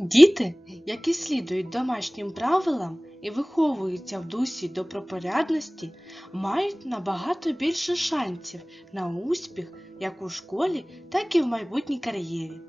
Діти, які слідують домашнім правилам і виховуються в дусі добропорядності, мають набагато більше шансів на успіх як у школі, так і в майбутній кар'єрі.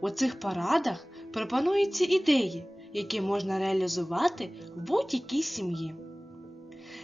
У цих порадах пропонуються ідеї, які можна реалізувати в будь-якій сім'ї.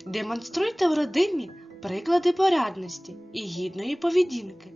Демонструйте в родині приклади порядності і гідної поведінки.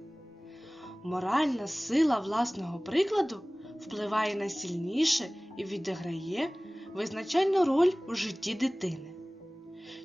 Моральна сила власного прикладу впливає найсильніше і відіграє визначальну роль у житті дитини.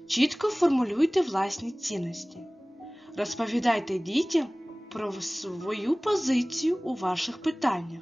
Чітко формулюйте власні цінності. Розповідайте дітям про свою позицію у ваших питаннях.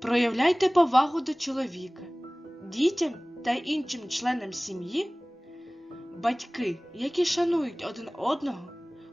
Проявляйте повагу до чоловіка, дітям та іншим членам сім'ї. Батьки, які шанують один одного,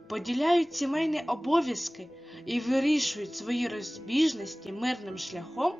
поділяють сімейні обов'язки і вирішують свої розбіжності мирним шляхом,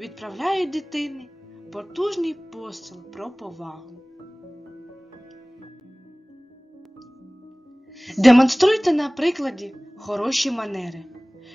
відправляють дитині потужний посил про повагу. Демонструйте на прикладі хороші манери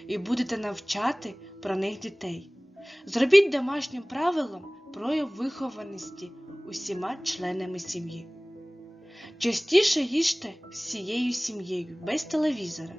і будете навчати про них дітей. Зробіть домашнім правилом прояв вихованості усіма членами сім'ї. Частіше їжте всією сім'єю без телевізора.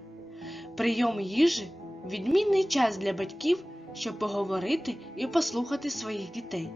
Прийом їжі відмінний час для батьків, щоб поговорити і послухати своїх дітей.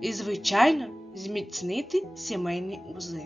І, звичайно, зміцнити сімейні узи.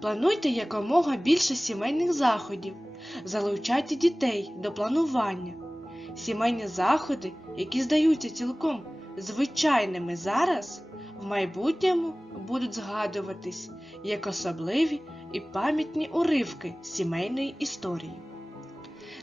Плануйте якомога більше сімейних заходів, залучайте дітей до планування. Сімейні заходи, які здаються цілком звичайними зараз, в майбутньому будуть згадуватись як особливі і пам'ятні уривки сімейної історії.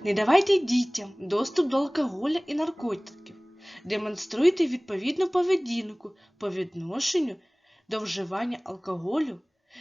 Не давайте дітям доступ до алкоголя і наркотиків. Демонструйте відповідну поведінку по відношенню до вживання алкоголю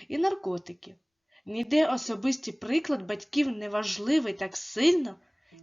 і наркотиків. Ніде особистий приклад батьків не важливий так сильно,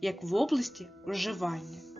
як в області вживання.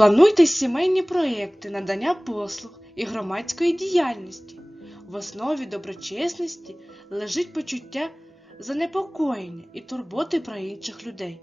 Плануйте сімейні проекти надання послуг і громадської діяльності. В основі доброчесності лежить почуття занепокоєння і турботи про інших людей.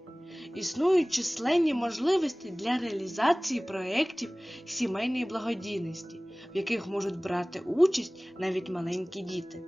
Існують численні можливості для реалізації проєктів сімейної благодійності, в яких можуть брати участь навіть маленькі діти.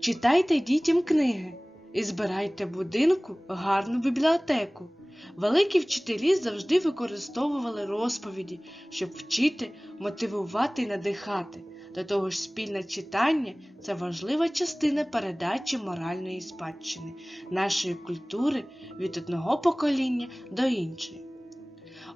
Читайте дітям книги і збирайте будинку гарну бібліотеку. Великі вчителі завжди використовували розповіді, щоб вчити, мотивувати і надихати. До того ж, спільне читання це важлива частина передачі моральної спадщини нашої культури від одного покоління до іншого.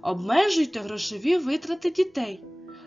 Обмежуйте грошові витрати дітей,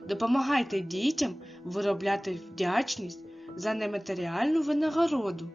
допомагайте дітям виробляти вдячність за нематеріальну винагороду,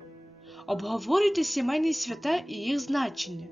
обговорюйте сімейні свята і їх значення.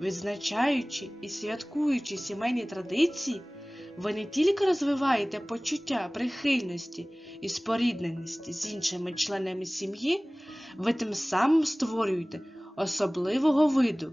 Відзначаючи і святкуючи сімейні традиції, ви не тільки розвиваєте почуття прихильності і спорідненості з іншими членами сім'ї, ви тим самим створюєте особливого виду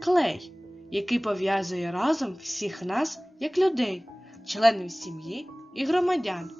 клей, який пов'язує разом всіх нас як людей, членів сім'ї і громадян.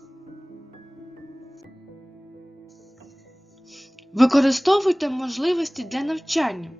Використовуйте можливості для навчання.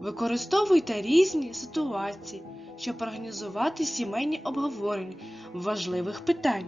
Використовуйте різні ситуації, щоб організувати сімейні обговорення важливих питань.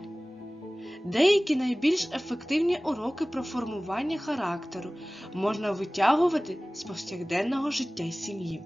Деякі найбільш ефективні уроки про формування характеру можна витягувати з повсякденного життя сім'ї.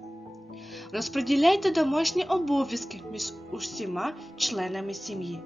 Розподіляйте домашні обов'язки між усіма членами сім'ї.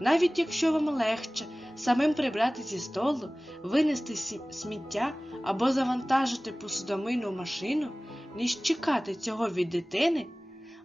Навіть якщо вам легше самим прибрати зі столу, винести сміття або завантажити посудомийну машину, ніж чекати цього від дитини,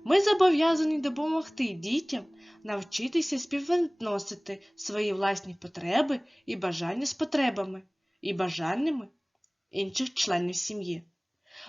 ми зобов'язані допомогти дітям навчитися співвідносити свої власні потреби і бажання з потребами і бажаннями інших членів сім'ї.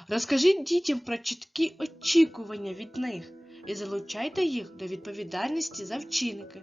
Розкажіть дітям про чіткі очікування від них і залучайте їх до відповідальності за вчинки.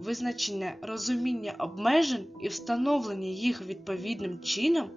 Визначення розуміння обмежень і встановлення їх відповідним чином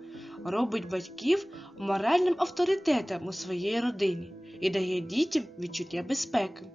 робить батьків моральним авторитетом у своїй родині і дає дітям відчуття безпеки.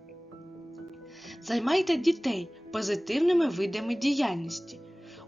Займайте дітей позитивними видами діяльності.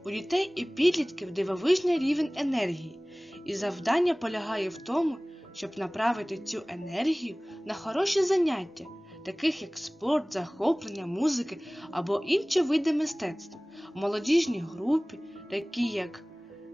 У дітей і підлітків дивовижний рівень енергії, і завдання полягає в тому, щоб направити цю енергію на хороші заняття, таких як спорт, захоплення, музики або інші види мистецтва, в молодіжній групі, такі як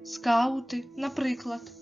скаути, наприклад.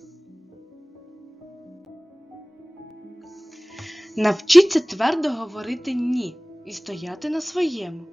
Навчіться твердо говорити ні і стояти на своєму.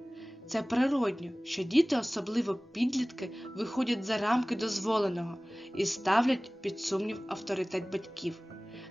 Це природньо, що діти, особливо підлітки, виходять за рамки дозволеного і ставлять під сумнів авторитет батьків.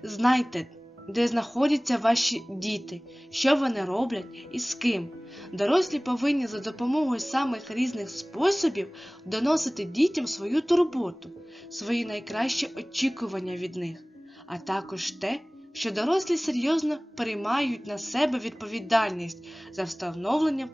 Знайте, де знаходяться ваші діти, що вони роблять і з ким. Дорослі повинні за допомогою самих різних способів доносити дітям свою турботу, свої найкращі очікування від них, а також те, що дорослі серйозно приймають на себе відповідальність за встановленням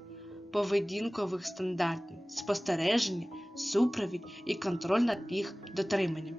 поведінкових стандартів, спостереження, супровід і контроль над їх дотриманням.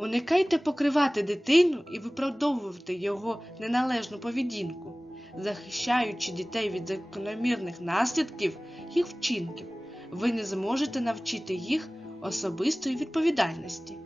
Уникайте покривати дитину і виправдовувати його неналежну поведінку, захищаючи дітей від закономірних наслідків їх вчинків. Ви не зможете навчити їх особистої відповідальності.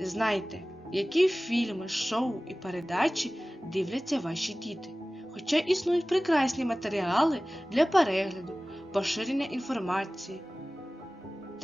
Знайте, які фільми, шоу і передачі дивляться ваші діти. Хоча існують прекрасні матеріали для перегляду, поширення інформації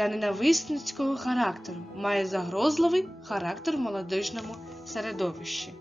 та ненависницького характеру, має загрозливий характер в молодіжному середовищі.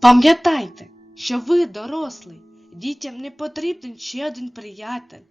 Пам'ятайте, що ви дорослий, дітям не потрібен ще один приятель,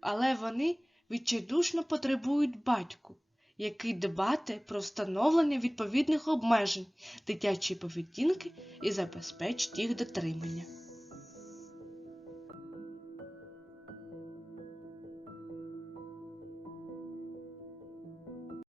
але вони відчайдушно потребують батьку, який дбати про встановлення відповідних обмежень дитячої поведінки і забезпечить їх дотримання.